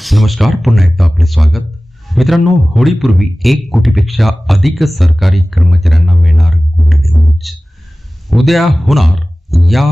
नमस्कार पुन्हा एकदा आपले स्वागत. मित्रांनो होळीपूर्वी एक कोटीपेक्षा अधिक सरकारी कर्मचाऱ्यांना मिळणार गुड न्यूज. उद्या होणार या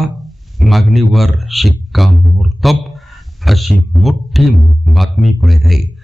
मागणीवर शिक्कामोर्तब अशी मोठी बातमी पुढे आहे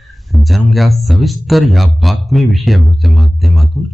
जाणून घ्या सविस्तर या बातमीविषयी आमच्या माध्यमातून.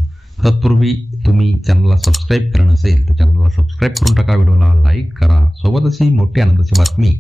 तत्पूर्वी तुम्ही चॅनलला सबस्क्राईब करणं असेल तर चॅनलला सबस्क्राईब करून टाका. व्हिडिओला लाईक करा. सोबत अशी मोठी आनंदाची बातमी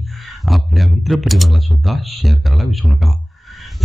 आपल्या मित्रपरिवाराला सुद्धा शेअर करायला विसरू नका.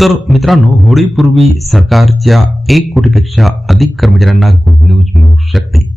तर मित्रांनो होळीपूर्वी सरकारच्या एक कोटीपेक्षा अधिक कर्मचाऱ्यांना गुड न्यूज मिळू शकते.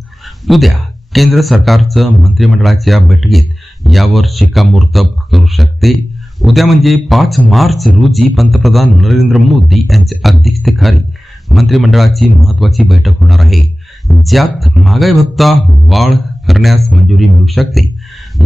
उद्या केंद्र सरकारचं मंत्रिमंडळाच्या बैठकीत यावर शिक्कामोर्तब करू शकते. उद्या म्हणजे पाच मार्च रोजी पंतप्रधान नरेंद्र मोदी यांच्या अध्यक्षतेखाली मंत्रिमंडळाची महत्वाची बैठक होणार आहे. ज्यात महागाई भत्ता वाढ करण्यास मंजुरी मिळू शकते.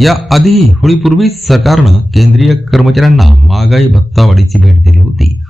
या आधी होळीपूर्वीच सरकारनं केंद्रीय कर्मचाऱ्यांना महागाई भत्ता वाढीची भेट दिली होती.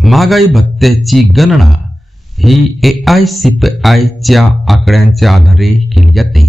महागाई भत्त्याची गणना ही ए आय सी पी आयच्या आकड्यांच्या आधारे केली जाते.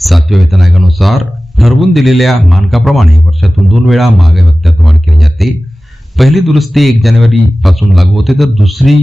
सातव्या वेतन आयोगानुसार ठरवून दिलेल्या मानकाप्रमाणे वर्षातून दोन वेळा महागाई भत्त्यात वाढ केली जाते. पहिली दुरुस्ती एक जानेवारी पासून लागू होते तर दुसरी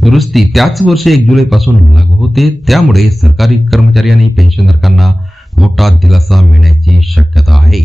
दुरुस्ती त्याच वर्षी एक जुलै पासून लागू होते. त्यामुळे सरकारी कर्मचारी आणि पेन्शनधारकांना मोठा दिलासा मिळण्याची शक्यता आहे.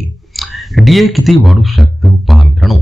डीए किती वाढू शकतो पहा मित्रांनो.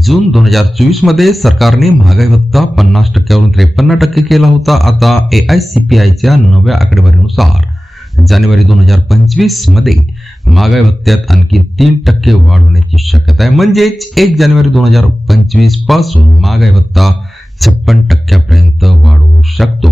जून दोन हजार चोवीसमध्ये सरकारने महागाई भत्ता पन्नास टक्क्यावरून त्रेपन्न टक्के केला होता. आता ए आय सी पी आयच्या नव्या आकडेवारीनुसार जानेवारी दोन हजार पंचवीसमध्ये महागाई भत्त्यात आणखी तीन टक्के वाढ होण्याची शक्यता आहे. म्हणजेच एक जानेवारी दोन हजार पंचवीसपासून महागाई भत्ता छप्पन टक्क्यापर्यंत वाढू शकतो.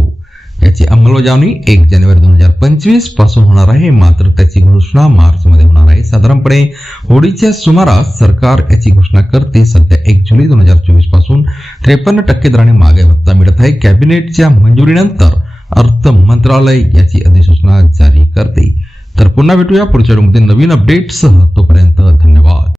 अंमलबजावणी एक जानेवारी दोन हजार पंचवीसपासून होणार आहे मात्र त्याची घोषणा मार्च मध्ये होणार आहे. साधारणपणे होळीच्या सुमारास सरकार याची घोषणा करते. सध्या एक जुलै दोन हजार चोवीसपासून त्रेपन्न टक्के दराने मागे भत्ता मिळत आहे. कॅबिनेटच्या मंजुरीनंतर अर्थ मंत्रालय याची अधिसूचना जारी करते. तर पुन्हा भेटूया पुढच्या व्हिडिओमध्ये नवीन अपडेटसह तो